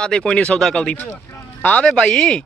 ਆ ਦੇ, ਕੋਈ ਨਹੀਂ ਸੌਦਾ ਕੁਲਦੀਪ ਆਵੇ ਬਾਈ।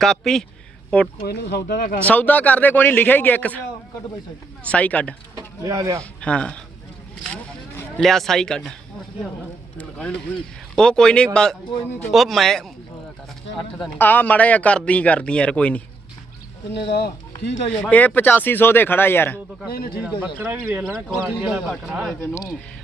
ਕਾਪੀ। ਉਹ ਸੌਦਾ ਦਾ ਕਰ ਸੌਦਾ ਕਰਦੇ, ਕੋਈ ਨਹੀਂ ਲਿਖਿਆ ਹੀ ਗਿਆ ਇੱਕ। ਕੱਢ ਬਾਈ ਸਾਈ ਸਾਈ ਕੱਢ। ਲਿਆ ਲਿਆ ਹਾਂ। ਲਿਆ, ਸਾਈ ਕੱਢ। ਉਹ ਕੋਈ ਨਹੀਂ ਉਹ ਮੈਂ 8 ਦਾ ਆ ਮੜਾ ਜਿਹਾ ਕਰਦੀ ਕਰਦੀ ਯਾਰ, ਕੋਈ ਨਹੀਂ ਕਿੰਨੇ ਦਾ? ਠੀਕ ਆ ਯਾਰ। ਇਹ 8500 ਦੇ ਖੜਾ ਯਾਰ। ਨਹੀਂ ਨਹੀਂ ਠੀਕ ਆ ਬੱਕਰਾ ਵੀ ਵੇਖ ਲੈਣਾ ਕੁਆਲਿਟੀ ਦਾ ਬੱਕਰਾ। ਤੈਨੂੰ।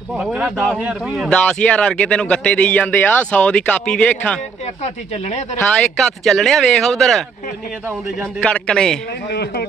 ਬੱਕਰਾ 10000 ਰੁਪਏ 10000 ਵਰਗੇ ਤੈਨੂੰ ਗੱਤੇ ਦੇਈ ਜਾਂਦੇ ਆ 100 ਦੀ ਕਾਪੀ ਵੇਖਾਂ। ਇੱਕ ਹੱਥ ਹੀ ਚੱਲਣੇ ਆ ਤੇਰੇ। ਹਾਂ ਇੱਕ ਹੱਥ ਚੱਲਣੇ ਆ ਵੇਖ ਉਧਰ। ਕੋਈ ਨਹੀਂ ਇਹ ਤਾਂ ਆਉਂਦੇ ਜਾਂਦੇ। ਕੜਕਣੇ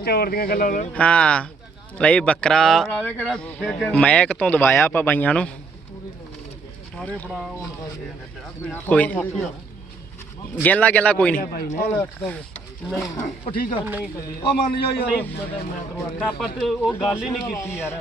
ਚੋਰ ਦੀਆਂ ਗੱਲਾਂ ਹਾਂ। ਲਈ ਬੱਕਰਾ ਮੈਕ ਤੋਂ ਦਵਾਇਆ ਆਪਾਂ ਬਾਈਆਂ ਨੂੰ। ਸਾਰੇ ਫੜਾ ਹੁਣ ਕੋਈ ਗੇਲਾ ਗੇਲਾ ਕੋਈ ਨਹੀਂ। ਆ ਲੈ 8 ਦਾ ਨਹੀਂ। ਉਹ ਠੀਕ ਆ। ਨਹੀਂ ਉਹ ਮੰਨ ਜਾ ਯਾਰ। ਆਪਾਂ ਤੇ ਉਹ ਗੱਲ ਹੀ ਨਹੀਂ ਕੀਤੀ ਯਾਰ।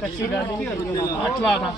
ਕੱਚੀ ਗੱਲ ਹੀ ਨਹੀਂ ਕੀਤੀ। 8 ਲਾ ਦਾ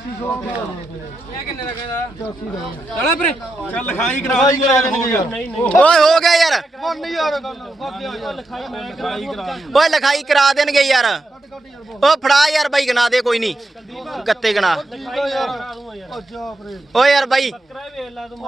ਇਹ ਕਿੰਨੇ ਦਾ ਕਹਿੰਦਾ? 85 ਦਾ ਚਲਾ ਪਰੇ ਚੱਲ ਲਿਖਾਈ ਕਰਾ ਲਈ ਯਾਰ ਹੋ ਗਿਆ। ਨਹੀਂ ਨਹੀਂ। ਓਏ ਹੋ ਗਿਆ ਯਾਰ। ਮੰਨ ਯਾਰ ਗੱਲ। ਬਾਕੀ ਆ ਯਾਰ। ਲਿਖਾਈ ਮੈਂ ਕਰਾਈ ਕਰਾ ਓਏ ਲਿਖਾਈ ਕਰਾ ਦੇਣਗੇ ਯਾਰ। ਓ ਫੜਾ ਯਾਰ ਬਾਈ ਗਣਾ ਦੇ ਕੋਈ ਨਹੀਂ। ਗੱਤੇ ਗਣਾ। ਠੀਕ ਆ ਯਾਰ ਅੱਛਾ ਪਰੇ ਓ ਯਾਰ ਬਾਈ। ਲਾ ਠੀਕ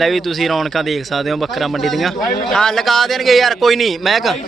ਆ ਵੀ ਤੁਸੀਂ ਰੌਣਕਾਂ ਦੇਖ ਸਕਦੇ ਹੋ ਬੱਕਰਾ ਮੰਡੀ ਦੀਆਂ। ਹਾਂ ਲਗਾ ਦੇਣਗੇ ਯਾਰ ਕੋਈ ਨਹੀਂ ਮੈਂ ਕਾਪੀ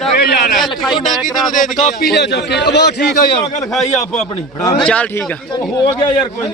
ਲਿਆ ਜਾ ਕੇ। ਉਹ ਠੀਕ ਆ ਯਾਰ। ਲਿਖਾਈ ਆਪੋ ਆਪਣੀ ਚੱਲ ਠੀਕ ਆ। ਹੋ ਗਿਆ ਯਾਰ ਕੋਈ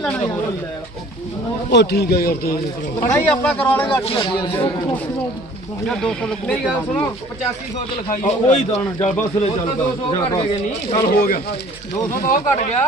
ਉਹ ਠੀਕ ਆ ਯਾਰ ਤੇ ਪੜਾਈ ਆਪਾਂ ਕਰਾ ਲਾਂਗੇ 8000 ਯਾਰ 200 ਲੱਗੂ ਮੇਰੀ ਗੱਲ ਸੁਣੋ 8500 ਤੇ ਲਿਖਾਈ ਉਹੀ ਦਾਣਾ ਜਾ ਬਸ ਲੈ ਚੱਲ ਜਾ ਬਸ। ਚੱਲ ਹੋ ਗਿਆ। 200 ਤਾਂ ਉਹ ਘਟ ਗਿਆ।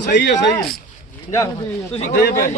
ਸਹੀ ਹੈ ਸਹੀ ਹੈ। ਜਾ ਤੁਸੀਂ ਦੇ ਪੈ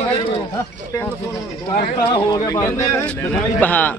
ਕਰਤਾ ਹੋ ਗਿਆ ਬਸ ਹਾਂ।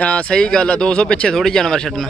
ਹਾਂ ਸਹੀ ਗੱਲ ਆ 200 ਪਿੱਛੇ ਥੋੜੀ ਜਾਨਵਰ ਛੱਡਣਾ।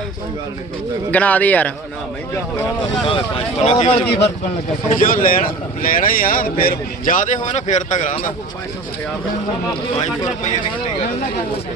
ਗਣਾ ਦੇ ਯਾਰ। ਜੋ ਲੈਣਾ ਲੈਣਾ ਹੀ ਆ ਤੇ ਫਿਰ ਜਿਆਦੇ ਹੋਵੇ ਨਾ ਫਿਰ ਤਾਂ ਕਰਾਂਦਾ 500 ਰੁਪਏ ਦੀ ਕਿੱਟੇਗਾ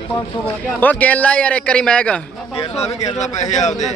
500 ਬਾਅਦ ਉਹ ਗੇਲਾ ਯਾਰ ਇੱਕ ਵਾਰੀ ਮੈਂ ਕ ਗੇਰਦਾ ਵੀ ਗੇਰਦਾ ਪੈਸੇ ਆਪਦੇ।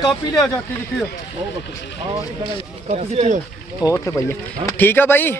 ਕਾਪੀ ਲਿਆ ਜਾ ਕੇ ਆ? ਕਾਪੀ ਕਿੱਥੇ ਆ ਉਹ ਉੱਥੇ ਪਈ ਆ। ਠੀਕ ਆ ਬਾਈ?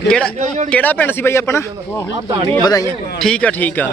ਕਿਹੜਾ ਕਿਹੜਾ ਪਿੰਡ ਸੀ ਬਾਈ ਆਪਣਾ? ਵਧਾਈਆਂ। ਠੀਕ ਆ ਠੀਕ ਆ।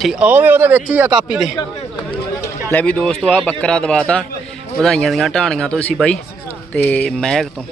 ਠੀਕ ਉਹ ਵੀ ਉਹਦੇ ਵਿੱਚ ਹੀ ਆ ਕਾਪੀ ਦੇ। ਲੈ ਵੀ ਦੋਸਤੋ ਆ ਬੱਕਰਾ ਦਵਾਤਾ। ਵਧਾਈਆਂ ਦੀਆਂ ਢਾਣੀਆਂ ਤੋਂ ਸੀ ਬਾਈ। ਤੇ ਮਹਿਕ ਤੋਂ।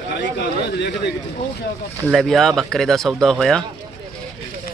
ਲੈ ਵੀ ਆ ਬੱਕਰੇ ਦਾ ਸੌਦਾ ਹੋਇਆ।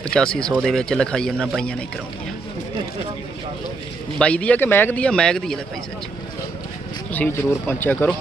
8500 ਦੇ ਵਿੱਚ ਲਿਖਾਈ ਉਹਨਾਂ ਬਾਈਆਂ ਨੇ ਕਰਾਉਣੀ ਆ ਬਾਈ ਦੀ ਆ ਕਿ ਮਹਿਕ ਦੀ ਆ? ਮਹਿਕ ਦੀ ਆ ਲਿਖਾਈ ਸੱਚ। ਤੁਸੀਂ ਵੀ ਜਰੂਰ ਪਹੁੰਚਿਆ ਕਰੋ।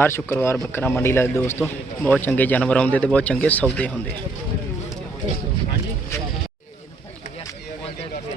ਹਰ ਸ਼ੁੱਕਰਵਾਰ ਬੱਕਰਾ ਮੰਡੀ ਲੱਗਦੀ ਦੋਸਤੋ। ਬਹੁਤ ਚੰਗੇ ਜਾਨਵਰ ਆਉਂਦੇ ਤੇ ਬਹੁਤ ਚੰਗੇ ਸੌਦੇ ਹੁੰਦੇ।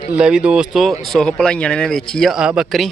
ਲੈ ਵੀ ਦੋਸਤੋ ਸੁਖ ਭਲਾਈਆਂ ਨੇ ਵੇਚੀ ਆ ਆ ਬੱਕਰੀ।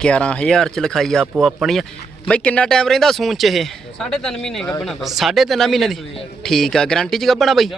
11000 ਚ ਲਿਖਾਈ ਆਪੋ ਆਪਣੀ। ਬਈ ਕਿੰਨਾ ਟਾਈਮ ਰਹਿੰਦਾ ਸੂਨ ਚ ਇਹ? ਸਾਢੇ 3 ਮਹੀਨੇ ਗੱਬਣਾ ਬਸ ਸਾਢੇ ਤਿੰਨ ਮਹੀਨੇ ਦੀ। ਠੀਕ ਆ ਗਾਰੰਟੀ ਚ ਗੱਬਣਾ ਬਈ?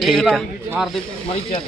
ਠੀਕ ਆ। ਮਾਰ ਦੇ ਮਾਰੀ ਚੱਲ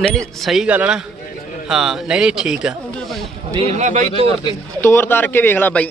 ਨਹੀਂ ਨਹੀਂ ਸਹੀ ਗੱਲ ਆ ਨਾ। ਹਾਂ ਨਹੀਂ ਨਹੀਂ ਠੀਕ ਆ। ਦੇਖ ਲੈ ਬਾਈ ਤੋੜ ਕੇ। ਤੋਰ ਤਾਰ ਕੇ ਵੇਖ ਲੈ ਬਾਈ।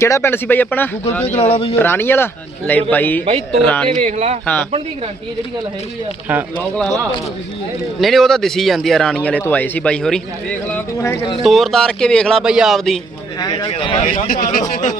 ਕਿਹੜਾ ਪਿੰਡ ਸੀ ਬਾਈ ਆਪਣਾ? ਗੂਗਲ ਪੇ ਕਰਾ ਲਾ ਬਈ ਰਾਣੀ ਵਾਲਾ? ਲੈ ਬਾਈ ਬਾਈ ਤੋੜ ਕੇ ਰਾਣੀ। ਵੇਖ ਲਾ। ਗੱਬਣ ਦੀ ਗਾਰੰਟੀ ਹੈ ਜਿਹੜੀ ਗੱਲ ਹੈਗੀ ਆ। ਹਾਂ। ਲੌਂਗ ਲਾ ਲਾ। ਨਹੀਂ ਨਹੀਂ ਉਹ ਤਾਂ ਦਿਸੀ ਜਾਂਦੀ ਆ ਰਾਣੀ ਵਾਲੇ ਤੋਂ ਆਏ ਸੀ ਬਾਈ ਹੋਰੀ। ਵੇਖ ਲਾ ਤੂੰ ਹੈ ਕਰੀ ਤੋਰ ਤਾਰ ਕੇ ਵੇਖ ਲੈ ਬਾਈ ਆਪਦੀ।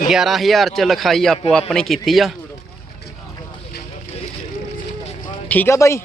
11000 ਚ ਲਿਖਾਈ ਆਪੋ ਆਪਣੀ ਕੀਤੀ ਆ। ਠੀਕ ਆ ਬਾਈ?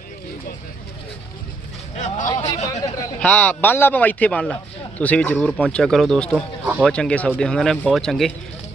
ਹਾਂ, ਬੰਨ ਲਾ ਭਾਵੇਂ ਇੱਥੇ ਬੰਨ ਲਾ। ਤੁਸੀਂ ਵੀ ਜਰੂਰ ਪਹੁੰਚਿਆ ਕਰੋ ਦੋਸਤੋ। ਬਹੁਤ ਚੰਗੇ ਸੌਦੇ ਹੁੰਦੇ ਨੇ, ਬਹੁਤ ਚੰਗੇ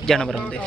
ਜਾਨਵਰ ਹੁੰਦੇ।